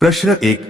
પ્રશ્ન એક,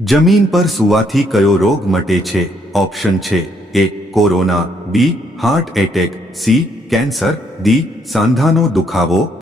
જમીન પર સુવાથી કયો રોગ મટે છે? ઓપ્શન છે A, corona, B, heart attack, C, cancer, D, સાંધાનો દુખાવો.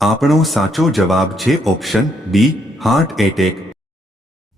આપણો સાચો જવાબ છે ઓપ્શન બી, હાર્ટ એટેક.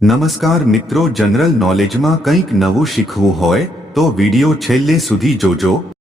નમસ્કાર મિત્રો, જનરલ નોલેજમાં કંઈક નવું શીખવું હોય તો વિડિયો છેલ્લે સુધી જોજો.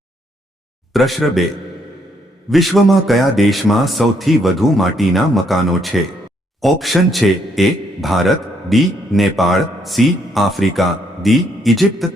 પ્રશ્ન બે વિશ્વમાં કયા દેશમાં સૌથી વધુ માટીના મકાનો છે? ઓપ્શન છે A, Bharat, B, Nepal, C, Africa, D Egypt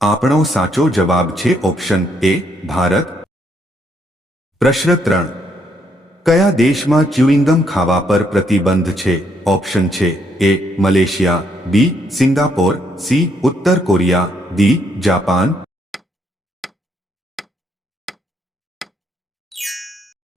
આપણો સાચો જવાબ છે ઓપ્શન એ, ભારત. પ્રશ્ન ત્રણ. કયા દેશમાં ચ્યુઇંગમ ખાવા પર પ્રતિબંધ છે? ઓપ્શન છે A, Malaysia, B, Singapore, C, ઉત્તર કોરિયા. ડી જાપાન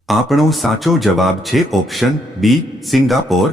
આપણો સાચો જવાબ છે ઓપ્શન બી સિંગાપોર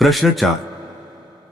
પ્રશ્ન ચાર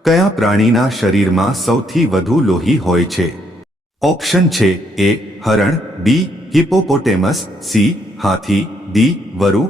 કયા પ્રાણીના શરીરમાં સૌથી વધુ લોહી હોય છે ઓપ્શન છે એ હરણ બી હિપોપોટેમસ સી હાથી ડી વરુ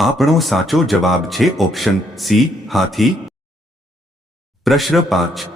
આપણો સાચો જવાબ છે ઓપ્શન સી, હાથી. પ્રશ્ન પાંચ.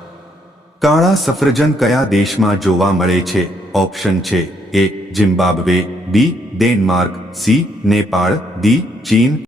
કાળા સફરજન કયા દેશમાં જોવા મળે છે? ઓપ્શન છે A, Zimbabwe, B, Denmark, C, Nepal, D, ચીન.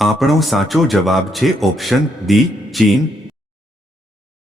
આપણો સાચો જવાબ છે ઓપ્શન ડી, ચીન.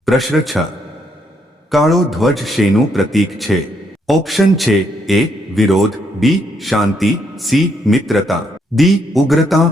પ્રશ્ન છ. કાળો ધ્વજ શેનું પ્રતીક છે? ઓપ્શન છે એ વિરોધ બી શાંતિ સી મિત્રતા ડી ઉગ્રતા.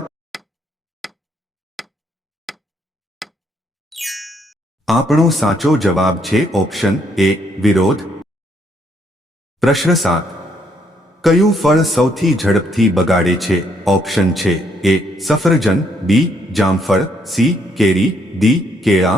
આપણો સાચો જવાબ છે ઓપ્શન એ વિરોધ. પ્રશ્ન સાત. કયું ફળ સૌથી ઝડપથી બગાડે છે? ઓપ્શન છે એ સફરજન બી જામફળ સી કેરી ડી કેળા.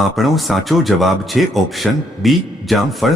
આપણો સાચો જવાબ છે ઓપ્શન બી, જામફળ.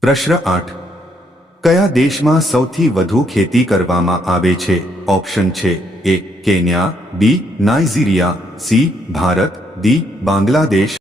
પ્રશ્ન આઠ. કયા દેશમાં સૌથી વધુ ખેતી કરવામાં આવે છે? ઓપ્શન છે A, Kenya, B, Nigeria, C, Bharat, D, Bangladesh.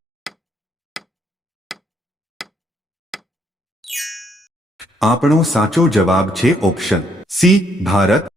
આપણો સાચો જવાબ છે ઓપ્શન સી, ભારત.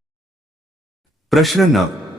પ્રશ્ન નવ.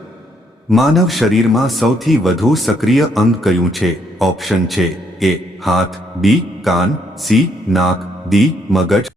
માનવ શરીરમાં સૌથી વધુ સક્રિય અંગ કયું છે? ઓપ્શન છે એ, હાથ, બી, કાન, સી, નાક, ડી, મગજ.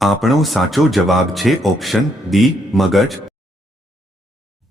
આપણો સાચો જવાબ છે ઓપ્શન ડી, મગજ.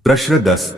પ્રશ્ન દસ.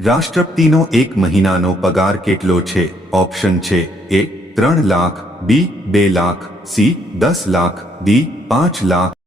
રાષ્ટ્રપતિનો એક મહિનાનો પગાર કેટલો છે? ઓપ્શન છે એ, ત્રણ લાખ, બી, બે લાખ, સી, દસ લાખ, ડી, પાંચ લાખ.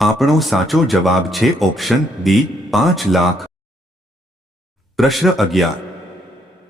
આપણો સાચો જવાબ છે ઓપ્શન ડી પાંચ લાખ. પ્રશ્ન અગિયાર.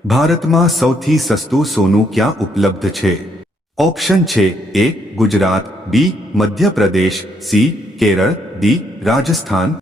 ભારતમાં સૌથી સસ્તું સોનું ક્યાં ઉપલબ્ધ છે? ઓપ્શન છે A, Gujarat, B, Madhya Pradesh, C, Kerala, D, Rajasthan.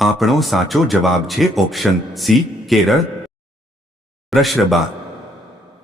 આપણો સાચો જવાબ છે ઓપ્શન સી, કેરળ. પ્રશ્ન બાર.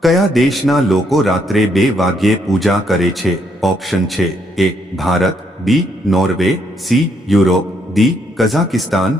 કયા દેશના લોકો રાત્રે બે વાગ્યે પૂજા કરે છે? ઓપ્શન છે A, Bharat, B, Norway, C, Europe, D, Kazakhstan.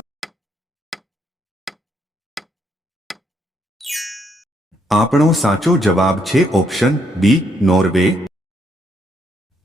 આપણો સાચો જવાબ છે ઓપ્શન બી, નોર્વે.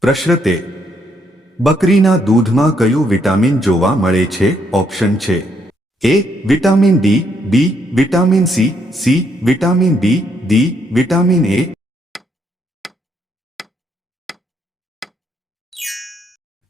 પ્રશ્ન બકરીના દૂધમાં કયું વિટામિન જોવા મળે છે? ઓપ્શન છે A, vitamin D, B, vitamin C C, vitamin B D, vitamin A.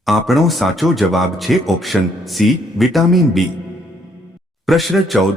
આપણો સાચો જવાબ છે ઓપ્શન સી, વિટામિન બી. પ્રશ્ન ચૌદ.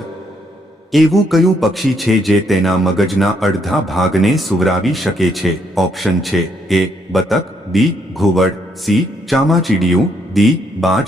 એવું કયું પક્ષી છે જે તેના મગજના અડધા ભાગને સુવરાવી શકે છે? ઓપ્શન છે એ, બતક, બી, ઘુવડ, સી, ચામાચીડિયું, ડી, બાજ.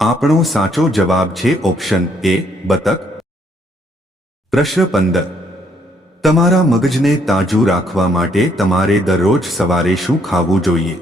આપણો સાચો જવાબ છે ઓપ્શન એ, બતક. પ્રશ્ન પંદર. તમારા મગજને તાજું રાખવા માટે તમારે દરરોજ સવારે શું ખાવું જોઈએ?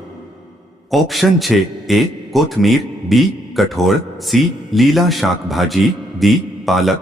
ઓપ્શન છે એ, કોથમીર, બી, કઠોળ, સી, લીલા શાકભાજી, ડી, પાલક.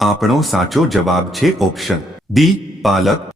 આપણો સાચો જવાબ છે ઓપ્શન ડી પાલક.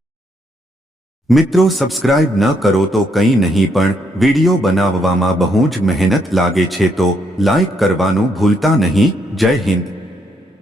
મિત્રો સબસ્ક્રાઇબ ન કરો તો કંઈ નહીં, પણ વિડિયો બનાવવામાં બહુ જ મહેનત લાગે છે, તો લાઈક કરવાનું ભૂલતા નહીં. જય હિન્દ.